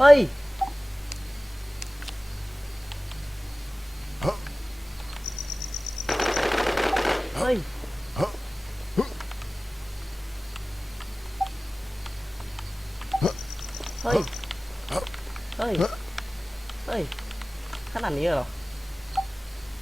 เฮ้ยเฮ้ยเฮ้ย เฮ้ย เฮ้ย ขนาดนี้เลยเหรอ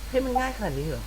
เฮ้ยมันง่ายขนาดนี้เลยเหรอ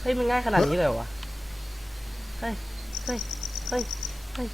เฮ้ยมันง่ายขนาดนี้เลยเหรอวะ เฮ้ย เฮ้ย เฮ้ย เฮ้ย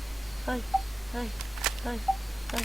เฮ้ย เฮ้ย เฮ้ย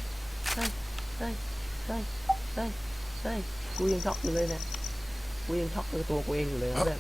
เฮ้ยเฮ้ยเฮ้ยเฮ้ยเฮ้ยเฮ้ยกูยังช็อกอยู่เลยเนี่ย กูยังช็อกในตัวกูเองอยู่เลยนะเพื่อน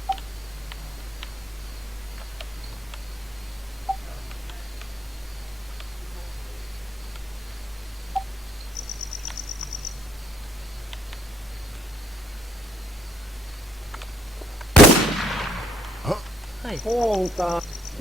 เฮ้ยโอ้ตา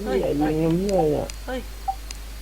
เหี้ยยิงน้ำเหี้ยเนี่ยเฮ้ย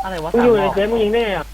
อะไรวะมึงอยู่ในสามเซฟมึงยิงได้ไงอะ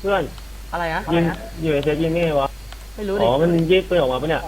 เพื่อน อะไรนะอะไรยิงนะอยู่ในเซฟยิงได้ไงวะ ไม่รู้ดิอ๋อ มันยิงปืนออกมาปะเนี่ย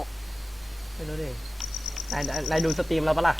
ไม่รู้ดินายนายนายดูสตรีมแล้วปะล่ะ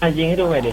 อะยิงให้ดูหน่อยดิ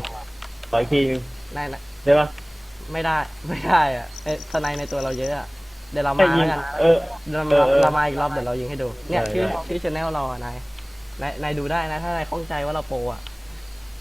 ขออีกทีนึงนายนายได้ปะไม่ได้ไม่ได้อะเอ๊ะสไนในตัวเราเยอะอะเดี๋ยวเราให้มายิง แล้วกันเออ เดี๋ยวเราเออเออเรามาอีกรอบเดี๋ยวเรายิงให้ดูเนี่ยได้ชื่อได้ ชื่อชแนลเราอะนายนายนายดูได้นะ ถ้านายข้องใจว่าเราโปรอะ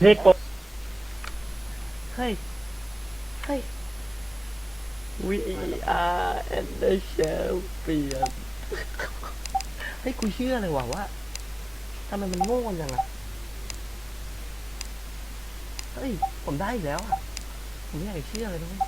เลขกดเฮ้ยเฮ้ย We are at the champion เฮ้ยกูเชื่อเลยว่ะว่าทำไมมันโง่จังอะเฮ้ย ผมได้อีกแล้วอะผมไม่อยากเชื่อเลยนะเว้ย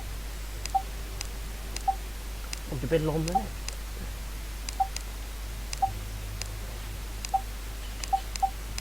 ผมจะเป็นลมแล้วเนี่ย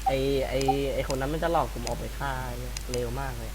ไอไอไอคนนั้นมันจะหลอกผมออกไปฆ่าเนี่ยเร็วมากเลย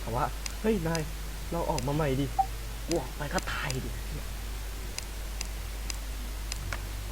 แต่ว่า เฮ้ย นาย เราออกมาใหม่ดิ กูออกไปก็ตายดิ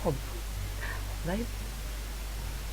ผมได้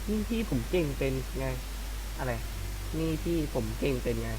นี่พี่ผมเก่งเป็นไง อะไร นี่พี่ผมเก่งเป็นไง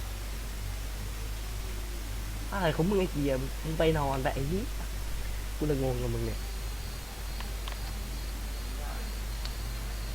อะไรของมึงไอ้เกียมมึงไปนอนแต่ไอ้นี่กูเลยงงกับมึงเนี่ย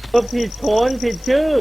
เออผิดคนผิดชื่อ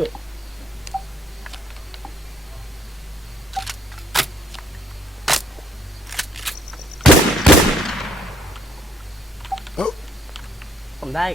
ผมได้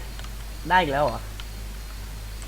ได้อีกแล้วเหรอ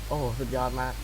โอ้โห สุดยอดมาก